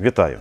Вітаю!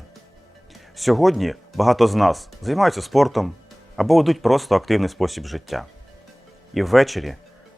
Сьогодні багато з нас займаються спортом або ведуть просто активний спосіб життя. І ввечері,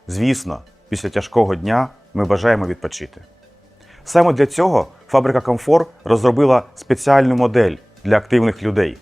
звісно, після тяжкого дня ми бажаємо відпочити. Саме для цього фабрика Комфор розробила спеціальну модель для активних людей.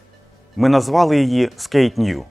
Ми назвали її Skate New.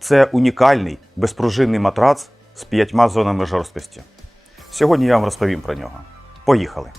Це унікальний безпружинний матрац з п'ятьма зонами жорсткості. Сьогодні я вам розповім про нього. Поїхали!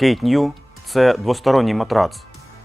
Skate New – це двосторонній матрац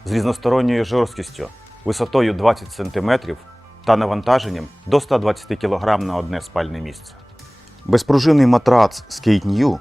з різносторонньою жорсткістю, висотою 20 см та навантаженням до 120 кг на одне спальне місце. Безпружинний матрац Skate New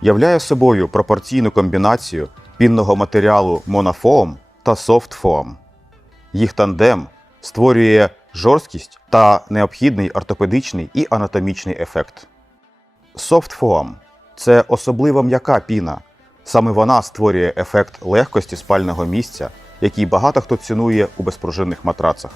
являє собою пропорційну комбінацію пінного матеріалу Monofoam та Foam. Їх тандем створює жорсткість та необхідний ортопедичний і анатомічний ефект. Foam – це особливо м'яка піна. Саме вона створює ефект легкості спального місця, який багато хто цінує у безпружинних матрацах.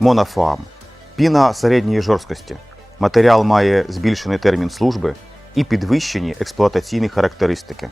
Монофоам – піна середньої жорсткості. Матеріал має збільшений термін служби і підвищені експлуатаційні характеристики.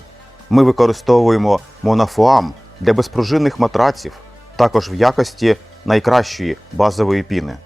Ми використовуємо монофоам для безпружинних матраців, також в якості найкращої базової піни.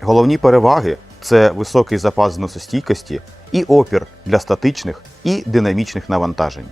Головні переваги це високий запас зносостійкості і опір для статичних і динамічних навантажень.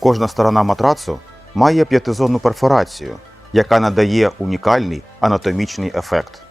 Кожна сторона матрацу має п'ятизонну перфорацію, яка надає унікальний анатомічний ефект.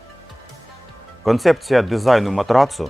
Концепція дизайну матрацу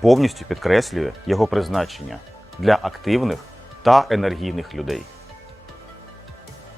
повністю підкреслює його призначення для активних та енергійних людей.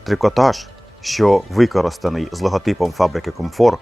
Трикотаж, що використаний з логотипом фабрики Комфор,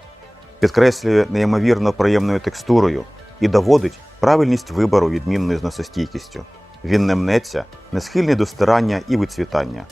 підкреслює неймовірно приємною текстурою і доводить правильність вибору відмінною зносостійкістю. Він не мнеться, не схильний до стирання і вицвітання.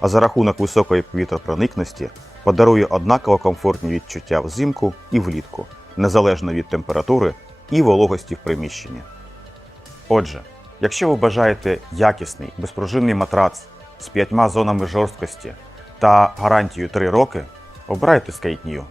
А за рахунок високої повітропроникності подарує однаково комфортні відчуття взимку і влітку, незалежно від температури і вологості в приміщенні. Отже, якщо ви бажаєте якісний безпружинний матрац з п'ятьма зонами жорсткості та гарантією 3 роки, обирайте Skate.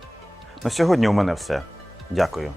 На сьогодні у мене все. Дякую.